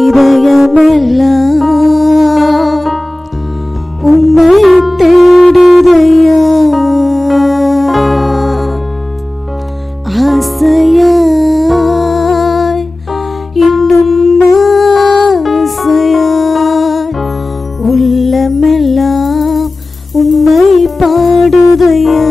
இதயமெல்லாம் உம்மை தேடுதையா. ஆசையா இன்னும் ஆசையா உள்ளமெல்லாம் உம்மை பாடுதையா.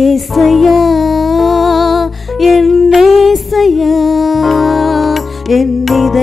ஏசையா என்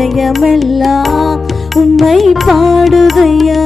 இதயமெல்லாம் உம்மை பாடுதையா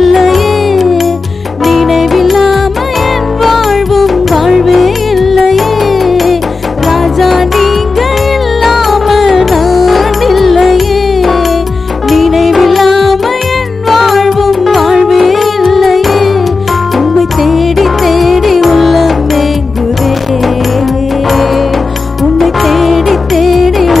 tiri tiri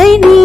அதை நீ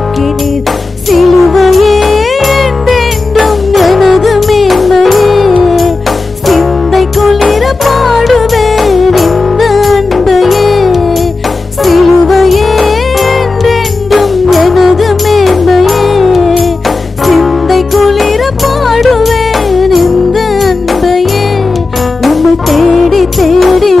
தேடி